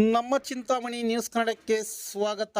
ನಮ್ಮ ಚಿಂತಾಮಣಿ ನ್ಯೂಸ್ ಕನ್ನಡಕ್ಕೆ ಸ್ವಾಗತ.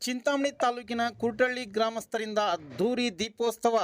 ಚಿಂತಾಮಣಿ ತಾಲೂಕಿನ ಕುರ್ಟಳ್ಳಿ ಗ್ರಾಮಸ್ಥರಿಂದ ಅದ್ಧೂರಿ ದೀಪೋತ್ಸವ.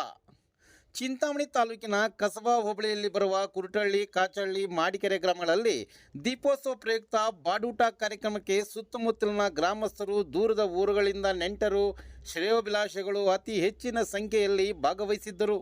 ಚಿಂತಾಮಣಿ ತಾಲೂಕಿನ ಕಸಬಾ ಹೋಬಳಿಯಲ್ಲಿ ಬರುವ ಕುರುಟಳ್ಳಿ ಕಾಚಳ್ಳಿ, ಮಾಡಿಕೆರೆ ಗ್ರಾಮಗಳಲ್ಲಿ ದೀಪೋತ್ಸವ ಪ್ರಯುಕ್ತ ಬಾಡೂಟ ಕಾರ್ಯಕ್ರಮಕ್ಕೆ ಸುತ್ತಮುತ್ತಲಿನ ಗ್ರಾಮಸ್ಥರು, ದೂರದ ಊರುಗಳಿಂದ ನೆಂಟರು, ಶ್ರೇಯೋಭಿಲಾಷೆಗಳು ಅತಿ ಹೆಚ್ಚಿನ ಸಂಖ್ಯೆಯಲ್ಲಿ ಭಾಗವಹಿಸಿದ್ದರು.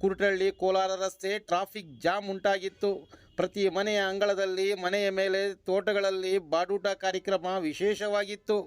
ಕುರುಟಳ್ಳಿ ಕೋಲಾರ ರಸ್ತೆ ಟ್ರಾಫಿಕ್ ಜಾಮ್ ಉಂಟಾಗಿತ್ತು. ಪ್ರತಿ ಮನೆಯ ಅಂಗಳದಲ್ಲಿ, ಮನೆಯ ಮೇಲೆ ತೋಟಗಳಲ್ಲಿ ಬಾಡೂಟ ಕಾರ್ಯಕ್ರಮ ವಿಶೇಷವಾಗಿತ್ತು.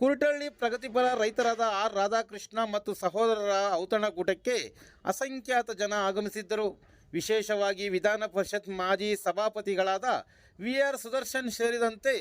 ಕುರುಟಳ್ಳಿ ಪ್ರಗತಿಪರ ರೈತರಾದ ಆರ್ ರಾಧಾಕೃಷ್ಣ ಮತ್ತು ಸಹೋದರರ ಔತಣಕೂಟಕ್ಕೆ ಅಸಂಖ್ಯಾತ ಜನ ಆಗಮಿಸಿದ್ದರು. ವಿಶೇಷವಾಗಿ ವಿಧಾನ ಪರಿಷತ್ ಮಾಜಿ ಸಭಾಪತಿಗಳಾದ ವಿ ಆರ್ ಸುದರ್ಶನ್ ಸೇರಿದಂತೆ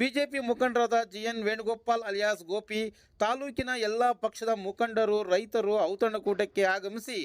ಬಿಜೆಪಿ ಮುಖಂಡರಾದ G N Venugopal alias Gopi, ತಾಲೂಕಿನ ಎಲ್ಲ ಪಕ್ಷದ ಮುಖಂಡರು, ರೈತರು ಔತಣಕೂಟಕ್ಕೆ ಆಗಮಿಸಿ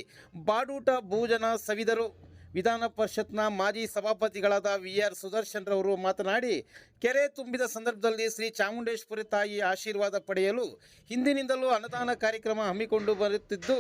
ಬಾಡೂಟ ಭೋಜನ ಸವಿದರು. ವಿಧಾನ ಪರಿಷತ್ನ ಮಾಜಿ ಸಭಾಪತಿಗಳಾದ ವಿ ಆರ್ ಸುದರ್ಶನ್ ರವರು ಮಾತನಾಡಿ, ಕೆರೆ ತುಂಬಿದ ಸಂದರ್ಭದಲ್ಲಿ ಶ್ರೀ ಚಾಮುಂಡೇಶ್ವರಿ ತಾಯಿ ಆಶೀರ್ವಾದ ಪಡೆಯಲು ಹಿಂದಿನಿಂದಲೂ ಅನುದಾನ ಕಾರ್ಯಕ್ರಮ ಹಮ್ಮಿಕೊಂಡು ಬರುತ್ತಿದ್ದು,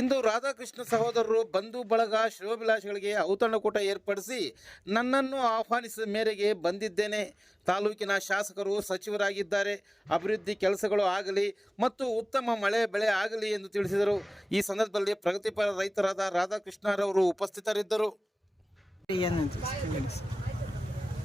ಇಂದು ರಾಧಾಕೃಷ್ಣ ಸಹೋದರರು ಬಂಧು ಬಳಗ ಶ್ರೇಯೋಭಿಲಾಷಿಗಳಿಗೆ ಔತಣಕೂಟ ಏರ್ಪಡಿಸಿ ನನ್ನನ್ನು ಆಹ್ವಾನಿಸಿದ ಮೇರೆಗೆ ಬಂದಿದ್ದೇನೆ. ತಾಲೂಕಿನ ಶಾಸಕರು ಸಚಿವರಾಗಿದ್ದಾರೆ. ಅಭಿವೃದ್ಧಿ ಕೆಲಸಗಳು ಆಗಲಿ ಮತ್ತು ಉತ್ತಮ ಮಳೆ, ಬೆಳೆ ಆಗಲಿ ಎಂದು ತಿಳಿಸಿದರು. ಈ ಸಂದರ್ಭದಲ್ಲಿ ಪ್ರಗತಿಪರ ರೈತರಾದ ರಾಧಾಕೃಷ್ಣರವರು ಉಪಸ್ಥಿತರಿದ್ದರು.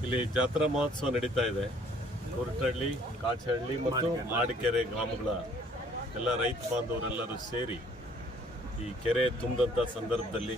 ಇಲ್ಲಿ ಜಾತ್ರಾ ಮಹೋತ್ಸವ ನಡೀತಾ ಇದೆ. ಕೊರಟಹಳ್ಳಿ, ಕಾಚಹಳ್ಳಿ ಮತ್ತು ಮಾಡಿಕೆರೆ ಗ್ರಾಮಗಳ ಎಲ್ಲ ರೈತ ಬಾಂಧವರೆಲ್ಲರೂ ಸೇರಿ ಈ ಕೆರೆ ತುಂಬಿದಂಥ ಸಂದರ್ಭದಲ್ಲಿ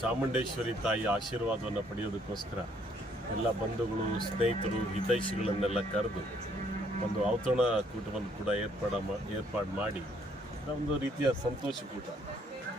ಚಾಮುಂಡೇಶ್ವರಿ ತಾಯಿ ಆಶೀರ್ವಾದವನ್ನು ಪಡೆಯೋದಕ್ಕೋಸ್ಕರ ಎಲ್ಲ ಬಂಧುಗಳು, ಸ್ನೇಹಿತರು, ಹಿತೈಷಿಗಳನ್ನೆಲ್ಲ ಕರೆದು ಒಂದು ಔತಣ ಕೂಟವನ್ನು ಕೂಡ ಏರ್ಪಾಡ ಏರ್ಪಾಡು ಮಾಡಿ ಒಂದು ರೀತಿಯ ಸಂತೋಷ ಕೂಟ.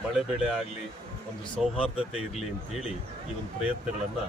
ಮಳೆ ಬೆಳೆ ಆಗಲಿ, ಒಂದು ಸೌಹಾರ್ದತೆ ಇರಲಿ ಅಂತೇಳಿ ಈ ಒಂದು ಪ್ರಯತ್ನಗಳನ್ನು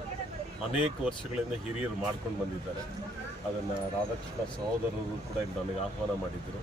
ಅನೇಕ ವರ್ಷಗಳಿಂದ ಹಿರಿಯರು ಮಾಡ್ಕೊಂಡು ಬಂದಿದ್ದಾರೆ. ಅದನ್ನು ರಾಧಾಕೃಷ್ಣ ಸಹೋದರರು ಕೂಡ ಇಲ್ಲಿ ನನಗೆ ಆಹ್ವಾನ ಮಾಡಿದರು.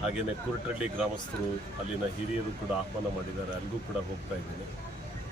ಹಾಗೆಯೇ ಕುರುಟಳ್ಳಿ ಗ್ರಾಮಸ್ಥರು ಅಲ್ಲಿನ ಹಿರಿಯರು ಕೂಡ ಆಹ್ವಾನ ಮಾಡಿದ್ದಾರೆ. ಅಲ್ಲಿಗೂ ಕೂಡ ಹೋಗ್ತಾ ಇದ್ದೀನಿ.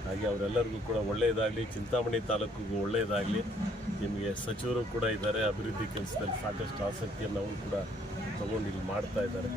ಹಾಗೆ ಅವರೆಲ್ಲರಿಗೂ ಕೂಡ ಒಳ್ಳೆಯದಾಗಲಿ, ಚಿಂತಾಮಣಿ ತಾಲೂಕಿಗೂ ಒಳ್ಳೆಯದಾಗಲಿ, ನಿಮಗೆ ಸಚಿವರು ಕೂಡ ಇದ್ದಾರೆ. ಅಭಿವೃದ್ಧಿ ಕೆಲಸದಲ್ಲಿ ಸಾಕಷ್ಟು ಆಸಕ್ತಿಯನ್ನು ಅವರು ಕೂಡ ತಗೊಂಡು ಇಲ್ಲಿ ಮಾಡ್ತಾ ಇದ್ದಾರೆ.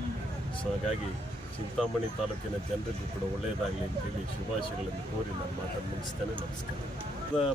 ಸೊ ಹಾಗಾಗಿ ಚಿಂತಾಮಣಿ ತಾಲೂಕಿನ ಜನರಿಗೂ ಕೂಡ ಒಳ್ಳೆಯದಾಗಲಿ ಅಂತೇಳಿ ಶುಭಾಶಯಗಳನ್ನು ಕೋರಿ ನಾನು ಮಾತನ್ನು ಮುಗಿಸ್ತೇನೆ. ನಮಸ್ಕಾರ.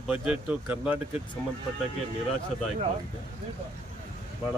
ಬಜೆಟ್ ಕರ್ನಾಟಕಕ್ಕೆ ಸಂಬಂಧಪಟ್ಟಾಗೆ ನಿರಾಶಾದಾಯಕವಾಗಿದೆ. ಭಾಳ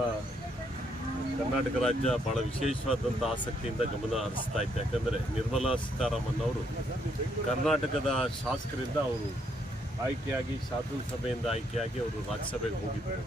ಕರ್ನಾಟಕ ರಾಜ್ಯ ಭಾಳ ವಿಶೇಷವಾದಂಥ ಆಸಕ್ತಿಯಿಂದ ಗಮನ ಹರಿಸ್ತಾ ಇತ್ತು. ಯಾಕಂದರೆ ನಿರ್ಮಲಾ ಸೀತಾರಾಮನ್ ಅವರು ಕರ್ನಾಟಕದ ಶಾಸಕರಿಂದ ಅವರು ಆಯ್ಕೆಯಾಗಿ ಶಾಸನಸಭೆಯಿಂದ ಆಯ್ಕೆಯಾಗಿ ಅವರು ರಾಜ್ಯಸಭೆಗೆ ಹೋಗಿದ್ದರು.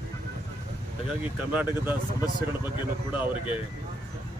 ಹಾಗಾಗಿ ಕರ್ನಾಟಕದ ಸಮಸ್ಯೆಗಳ ಬಗ್ಗೆನೂ ಕೂಡ ಅವರಿಗೆ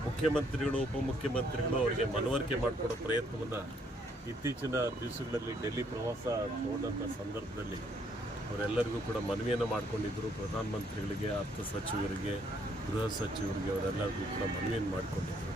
ಮುಖ್ಯಮಂತ್ರಿಗಳು, ಉಪಮುಖ್ಯಮಂತ್ರಿಗಳು ಅವರಿಗೆ ಮನವರಿಕೆ ಮಾಡಿಕೊಡೋ ಪ್ರಯತ್ನವನ್ನು ಇತ್ತೀಚಿನ ದಿವಸಗಳಲ್ಲಿ ಡೆಲ್ಲಿ ಪ್ರವಾಸ ಹೋದಂಥ ಸಂದರ್ಭದಲ್ಲಿ ಅವರೆಲ್ಲರಿಗೂ ಕೂಡ ಮನವಿಯನ್ನು ಮಾಡಿಕೊಂಡಿದ್ದರು ಪ್ರಧಾನಮಂತ್ರಿಗಳಿಗೆ, ಅರ್ಥ ಸಚಿವರಿಗೆ, ಗೃಹ ಸಚಿವರಿಗೆ ಅವರೆಲ್ಲರಿಗೂ ಕೂಡ ಮನವಿಯನ್ನು ಮಾಡಿಕೊಂಡಿದ್ದರು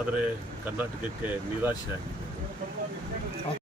ಆದರೆ ಕರ್ನಾಟಕಕ್ಕೆ ನಿರಾಶೆ ಆಗಿದೆ